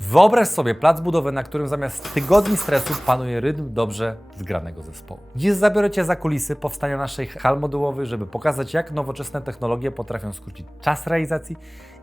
Wyobraź sobie plac budowy, na którym zamiast tygodni stresu panuje rytm dobrze zgranego zespołu. Dziś zabiorę Cię za kulisy powstania naszej hal modułowej, żeby pokazać, jak nowoczesne technologie potrafią skrócić czas realizacji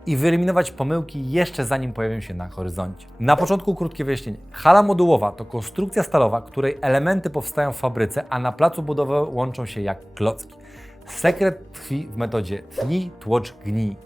i wyeliminować pomyłki jeszcze zanim pojawią się na horyzoncie. Na początku krótkie wyjaśnienie. Hala modułowa to konstrukcja stalowa, której elementy powstają w fabryce, a na placu budowy łączą się jak klocki. Sekret tkwi w metodzie tnij, tłocz, gnij.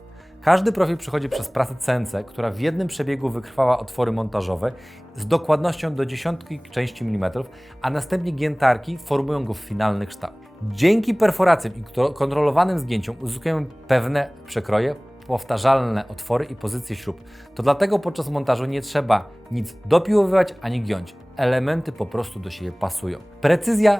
Każdy profil przechodzi przez pracę CNC, która w jednym przebiegu wykrwała otwory montażowe z dokładnością do dziesiątki części milimetrów, a następnie giętarki formują go w finalny kształt. Dzięki perforacjom i kontrolowanym zgięciom uzyskujemy pewne przekroje, powtarzalne otwory i pozycje śrub. To dlatego podczas montażu nie trzeba nic dopiłowywać ani giąć. Elementy po prostu do siebie pasują. Precyzja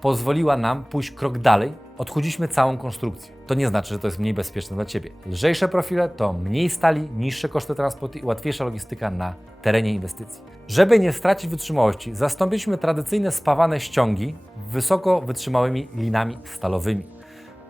pozwoliła nam pójść krok dalej. Odchudziliśmy całą konstrukcję. To nie znaczy, że to jest mniej bezpieczne dla Ciebie. Lżejsze profile to mniej stali, niższe koszty transportu i łatwiejsza logistyka na terenie inwestycji. Żeby nie stracić wytrzymałości, zastąpiliśmy tradycyjne spawane ściągi wysoko wytrzymałymi linami stalowymi.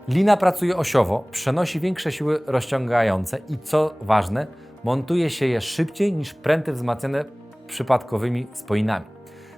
Lina pracuje osiowo, przenosi większe siły rozciągające i co ważne, montuje się je szybciej niż pręty wzmacniane przypadkowymi spoinami.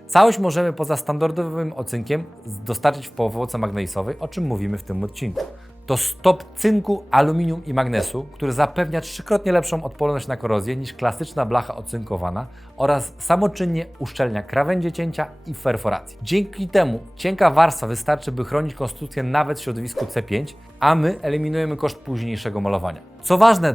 Całość możemy poza standardowym ocynkiem dostarczyć w powłoce magneisowej, o czym mówimy w tym odcinku. To stop cynku, aluminium i magnesu, który zapewnia trzykrotnie lepszą odporność na korozję niż klasyczna blacha ocynkowana oraz samoczynnie uszczelnia krawędzie cięcia i perforacji. Dzięki temu cienka warstwa wystarczy, by chronić konstrukcję nawet w środowisku C5, a my eliminujemy koszt późniejszego malowania. Co ważne,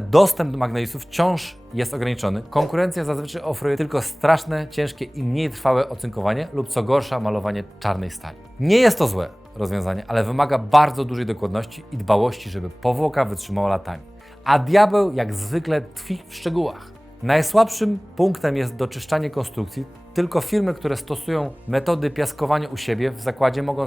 dostęp do magnesów wciąż jest ograniczony. Konkurencja zazwyczaj oferuje tylko straszne, ciężkie i mniej trwałe ocynkowanie lub co gorsza malowanie czarnej stali. Nie jest to złe rozwiązanie, ale wymaga bardzo dużej dokładności i dbałości, żeby powłoka wytrzymała latami. A diabeł jak zwykle tkwi w szczegółach. Najsłabszym punktem jest doczyszczanie konstrukcji. Tylko firmy, które stosują metody piaskowania u siebie w zakładzie mogą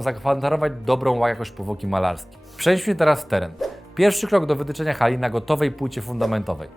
zagwarantować dobrą jakość powłoki malarskiej. Przejdźmy teraz w teren. Pierwszy krok do wytyczenia hali na gotowej płycie fundamentowej.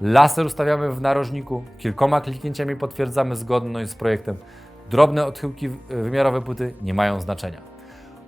Laser ustawiamy w narożniku, kilkoma kliknięciami potwierdzamy zgodność z projektem. Drobne odchyłki wymiarowe płyty nie mają znaczenia.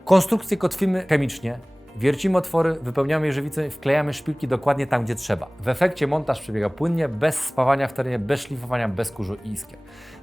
Konstrukcję kotwimy chemicznie, wiercimy otwory, wypełniamy żywicę i wklejamy szpilki dokładnie tam, gdzie trzeba. W efekcie montaż przebiega płynnie, bez spawania w terenie, bez szlifowania, bez kurzu i iskier.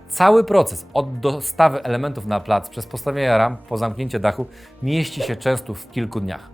Cały proces od dostawy elementów na plac przez postawienie ram po zamknięcie dachu mieści się często w kilku dniach.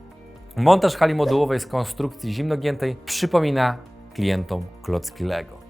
Montaż hali modułowej z konstrukcji zimnogiętej przypomina klientom klocki Lego.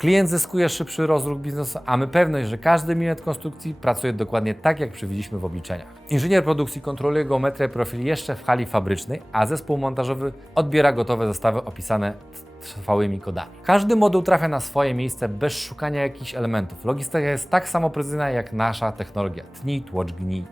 Klient zyskuje szybszy rozruch biznesu, a my pewność, że każdy milimetr konstrukcji pracuje dokładnie tak, jak przewidzieliśmy w obliczeniach. Inżynier produkcji kontroluje geometrię profili jeszcze w hali fabrycznej, a zespół montażowy odbiera gotowe zestawy opisane trwałymi kodami. Każdy moduł trafia na swoje miejsce bez szukania jakichś elementów. Logistyka jest tak samo precyzyjna jak nasza technologia. Tnij, tłocz, gnij.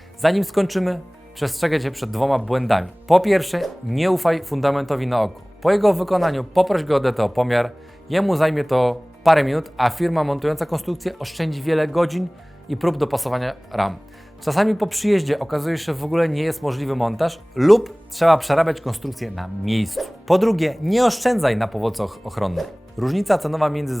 Zanim skończymy, przestrzegę Cię przed dwoma błędami. Po pierwsze, nie ufaj fundamentowi na oko. Po jego wykonaniu poproś geodetę o pomiar. Jemu zajmie to parę minut, a firma montująca konstrukcję oszczędzi wiele godzin i prób dopasowania ram. Czasami po przyjeździe okazuje się, że w ogóle nie jest możliwy montaż lub trzeba przerabiać konstrukcję na miejscu. Po drugie, nie oszczędzaj na powłoce och- ochronnej. Różnica cenowa między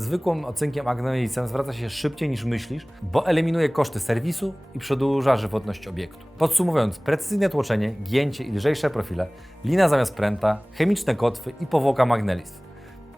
zwykłym ocynkiem a gnojolicem zwraca się szybciej niż myślisz, bo eliminuje koszty serwisu i przedłuża żywotność obiektu. Podsumowując, precyzyjne tłoczenie, gięcie i lżejsze profile, lina zamiast pręta, chemiczne kotwy i powłoka magnelis.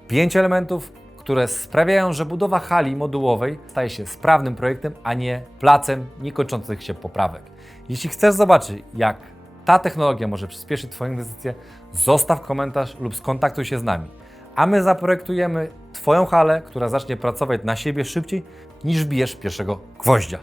Pięć elementów, które sprawiają, że budowa hali modułowej staje się sprawnym projektem, a nie placem niekończących się poprawek. Jeśli chcesz zobaczyć, jak ta technologia może przyspieszyć Twoją inwestycję, zostaw komentarz lub skontaktuj się z nami. A my zaprojektujemy Twoją halę, która zacznie pracować na siebie szybciej niż bijesz pierwszego gwoździa.